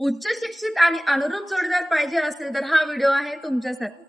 उच्च शिक्षित आणि अनुरूप जोडीदार पाहिजे असेल तर हा व्हिडिओ आहे तुमच्यासाठी.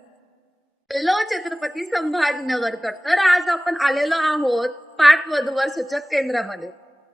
हॅलो छत्रपती संभाजीनगरकर तर आज आपण आलेलो आहोत पाठ वधूवर सूचक केंद्रामध्ये.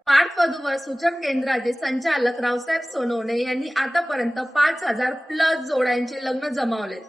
पाठ वधूवर सूचक केंद्राचे संचालक रावसाहेब सोनवणे यांनी आतापर्यंत पाच हजार प्लस जोड्यांचे लग्न जमावले.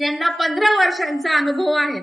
त्यांना पंधरा वर्षांचा अनुभव आहे.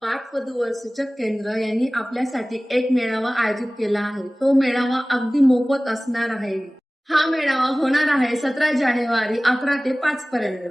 पाक वधूवर सूचक केंद्र यांनी आपल्यासाठी एक मेळावा आयोजित केला आहे. तो मेळावा अगदी मोफत असणार आहे. हा मेळावा होणार आहे सतरा जानेवारी अकरा ते पाच पर्यंत.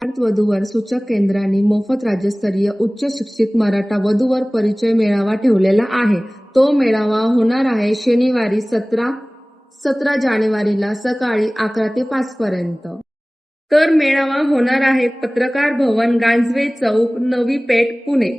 भारत वधूवर सूचक केंद्राने मोफत राज्यस्तरीय उच्च शिक्षित मराठा वधूवर परिचय मेळावा ठेवलेला आहे. तो मेळावा होणार आहे शनिवारी सतरा सतरा जानेवारीला सकाळी अकरा ते पाच पर्यंत. तर मेळावा होणार आहे पत्रकार भवन गांजवे चौक नवी पेठ पुणे.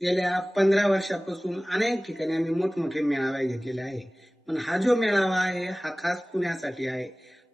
गेल्या पंधरा वर्षापासून अनेक ठिकाणी आम्ही मोठमोठे मेळावे घेतलेले आहे. पण हा जो मेळावा आहे हा खास पुण्यासाठी आहे.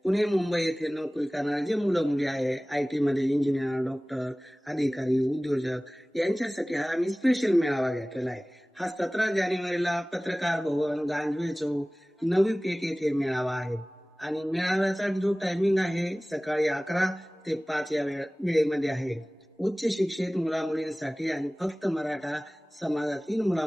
पुणे मुंबई येथे नोकरी करणारे जे मुलं मुली आहे आय टी मध्ये इंजिनियर डॉक्टर अधिकारी उद्योजक यांच्यासाठी हा आम्ही स्पेशल मेळावा घेतलेला आहे. हा सतरा जानेवारीला पत्रकार भवन गांजवे चौक नवी पेठ येथे मेळावा आहे. आणि मेळाव्याचा जो टायमिंग आहे सकाळी अकरा ते पाच या वेळेमध्ये आहे. उच्च शिक्षित मुला मुलींसाठी आणि फक्त मराठा समाजातील मुला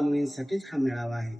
मुलींसाठीच हा मेळावा आहे.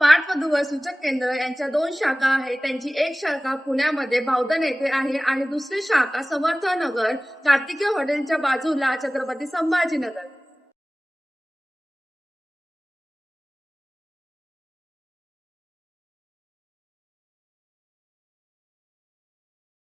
पाठ वधूवर सूचक केंद्र यांच्या दोन शाखा आहेत. त्यांची एक शाखा पुण्यामध्ये बावधन येथे आहे आणि दुसरी शाखा समर्थनगर कार्तिकी हॉटेलच्या बाजूला छत्रपती संभाजीनगर.